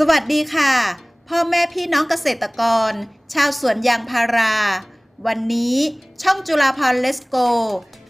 สวัสดีค่ะ พ่อแม่พี่น้องเกษตรกร ชาวสวนยางพารา วันนี้ช่องจุฬาพรเลสโก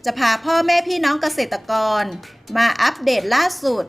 จะพาพ่อแม่พี่น้องเกษตรกร มาอัปเดตล่าสุด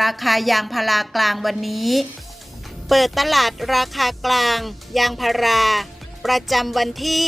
ราคายางพารากลางวันนี้ เปิดตลาดราคากลาง ยางพารา ประจำวันที่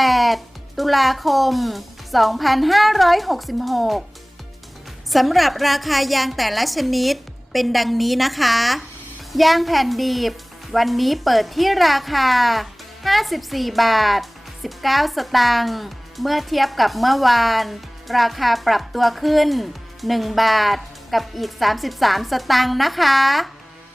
18 ตุลาคม 2566สำหรับราคายางแต่ละชนิดเป็นดังนี้นะคะ ย่างแผ่นดีบวันนี้เปิดที่ราคา 54 บาท 19 สตางค์ เมื่อเทียบกับเมื่อวาน ราคาปรับตัวขึ้น 1 บาทกับอีก 33 สตางค์นะคะ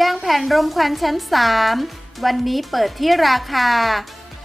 ย่างแผ่นรมควันชั้น 3 วันนี้เปิดที่ราคา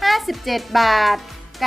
57 บาท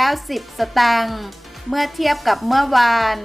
90 สตางค์ เมื่อเทียบกับเมื่อวาน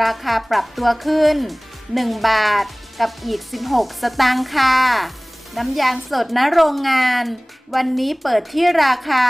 ราคาปรับตัวขึ้น 1 บาทกับอีก 16 สตางค์ค่ะ น้ำยางสดณโรงงาน วันนี้เปิดที่ราคา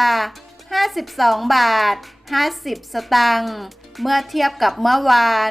52 บาท 50 สตางค์ เมื่อเทียบกับเมื่อวาน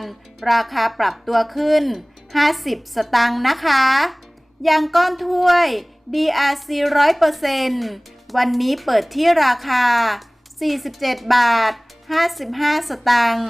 ราคาปรับตัวขึ้น 50 สตางค์นะคะ ยางก้อนถ้วย DRC 100%วันนี้เปิดที่ราคา 47 บาท 55 สตางค์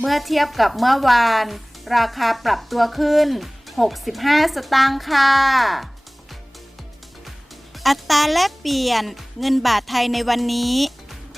เมื่อเทียบกับเมื่อวาน ราคาปรับตัวขึ้น 65 สตางค์ค่ะ อัตราแลกเปลี่ยนเงินบาทไทยในวันนี้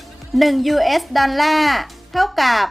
1 US ดอลลาร์เท่ากับ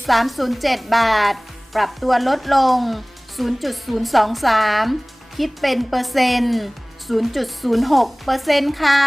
36.307 บาท ปรับตัวลดลง 0.023 คิดเป็นเปอร์เซ็นต์ 0.06เปอร์เซ็นต์ค่ะ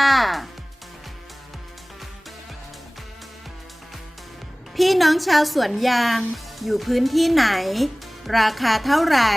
พี่น้องชาวสวนยางอยู่พื้นที่ไหน ราคาเท่าไหร่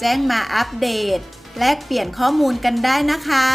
แจ้งมาอัปเดต แลกเปลี่ยนข้อมูลกันได้นะคะ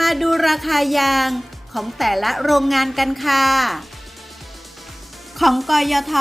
มาดูราคายางของแต่ละโรงงานกันค่ะ ของกยท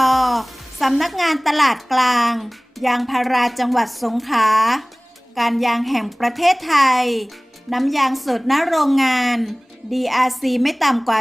สำนักงานตลาดกลาง ยางพาราจังหวัดสงขลาการยางแห่งประเทศไทย น้ำยางสดณโรงงาน DRC ไม่ต่ำกว่า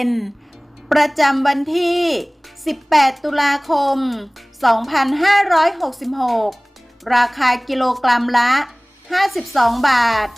35%ประจำวันที่ 18 ตุลาคม 2566 ราคากิโลกรัมละ 52 บาท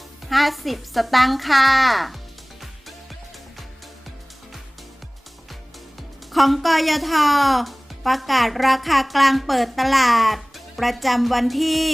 50 สตางค์ค่ะ ของกยท ประกาศราคากลางเปิดตลาด ประจำวันที่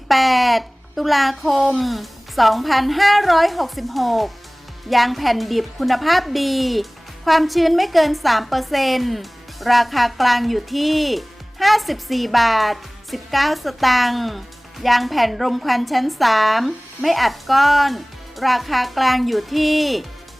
18 ตุลาคม 2566 ยางแผ่นดิบคุณภาพดี ความชื้นไม่เกิน 3%ราคากลางอยู่ที่ 54 บาท 19 สตางค์ยางแผ่นรมควันชั้น 3 ไม่อัดก้อน ราคากลางอยู่ที่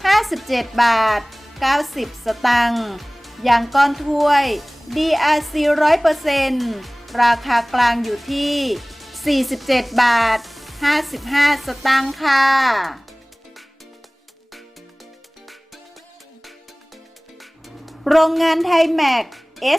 57 บาท 90 สตางค์ยางก้อนถ้วย DRC 100%ราคากลางอยู่ที่ 47 บาท 55 สตางค์ค่ะโรงงานไทยแม็ก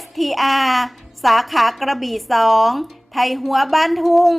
STR สาขากระบี่2ไทยหัวบ้านทุ่ง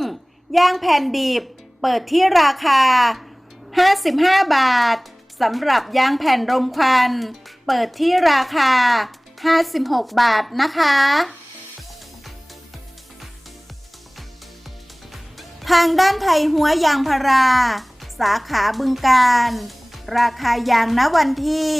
ย่างแผ่นดิบ เปิดที่ราคา 55 บาทสำหรับย่างแผ่นรมควัน เปิดที่ราคา 56 บาทนะคะ ทางด้านไทยหัวยางพารา สาขาบึงการ ราคายางณวันที่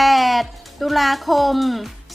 18 ตุลาคม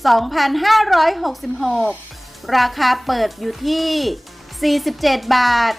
2566 ราคาเปิดอยู่ที่ 47 บาท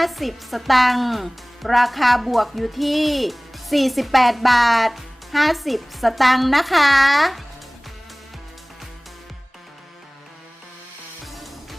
50 สตังค์ ราคาบวกอยู่ที่ 48 บาท 50 สตังค์นะคะ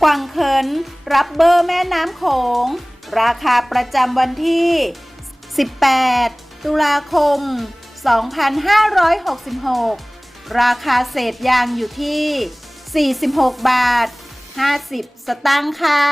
กวางเคินรับเบอร์แม่น้ำโขง ราคาประจำวันที่ 18 ตุลาคม 2566 ราคาเศษยางอยู่ที่ 46 บาท 50 สตางค์ค่ะ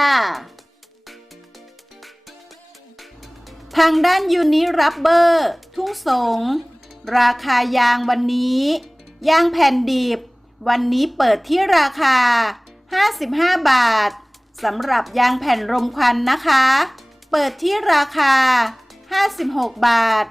ทางด้านยูนิรับเบอร์ ทุ่งสง ราคายางวันนี้ ยางแผ่นดิบ วันนี้เปิดที่ราคา 55 บาทสำหรับยางแผ่นรมควันนะคะ เปิดที่ราคา 56 บาท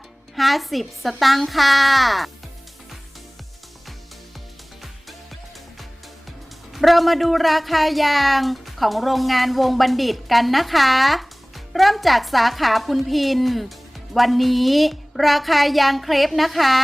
50 สตางค์ค่ะ เรามาดูราคายางของโรงงานวงบัณฑิตกันนะคะ เริ่มจากสาขาพุนพิน วันนี้ราคายางเครปนะคะ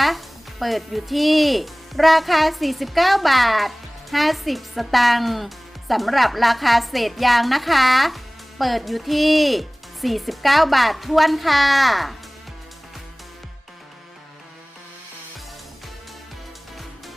เปิดอยู่ที่ ราคา 49 บาท 50 สตังค์สำหรับราคาเศษยางนะคะ เปิดอยู่ที่ 49 บาททวนค่ะ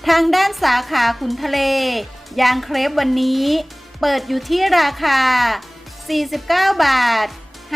ทางด้านสาขาขุนทะเล ยางเครปวันนี้เปิดอยู่ที่ราคา 49 บาท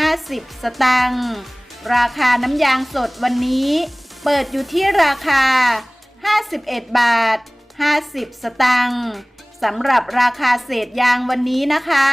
50 สตังค์ ราคาน้ำยางสดวันนี้ เปิดอยู่ที่ราคา 51 บาท 50 สตังค์สำหรับราคาเศษยางวันนี้นะคะ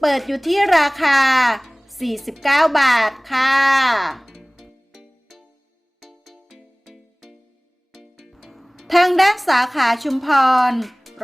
เปิดอยู่ที่ราคา 49 บาทค่ะ ทางด้านสาขาชุมพร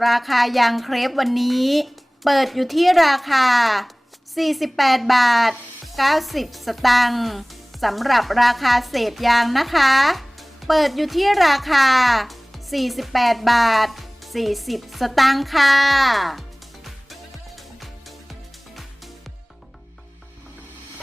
ราคายางเครปวันนี้ เปิดอยู่ที่ราคา 48 บาท 90 สตังค์สำหรับราคาเศษยางนะคะ เปิดอยู่ที่ราคา 48 บาท 40 สตังค์ค่ะ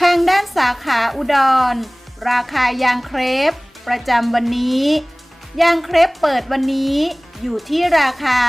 ทางด้านสาขาอุดร ราคายางเครป ประจำวันนี้ ยางเครปเปิดวันนี้ อยู่ที่ราคา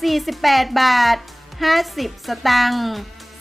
48 บาท 50 สตังค์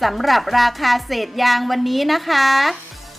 สำหรับราคาเศษยางวันนี้นะคะ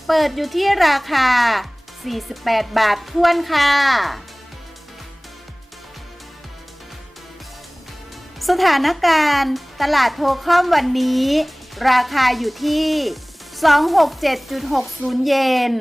เปิดอยู่ที่ราคา 48 บาทท้วนค่ะ สถานการณ์ ตลาดโทคอมวันนี้ ราคาอยู่ที่ 267.60 เยน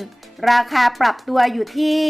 ราคาปรับตัวอยู่ที่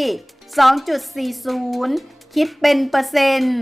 2.40 คิดเป็นเปอร์เซ็นต์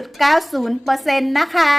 0.90เปอร์เซ็นต์นะคะ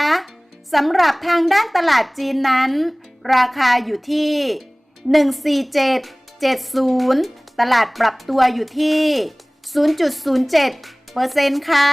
สำหรับทางด้านตลาดจีนนั้น ราคาอยู่ที่ 147.70 ตลาดปรับตัวอยู่ที่ 0.07เปอร์เซ็นต์ค่ะ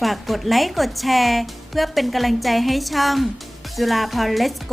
ฝากกดไลค์กดแชร์ เพื่อเป็นกำลังใจให้ช่อง จุฬาพรเลสโก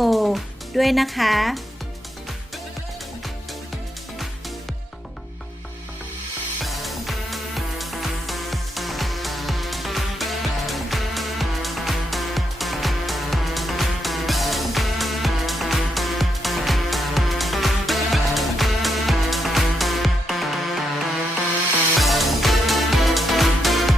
ด้วยนะคะ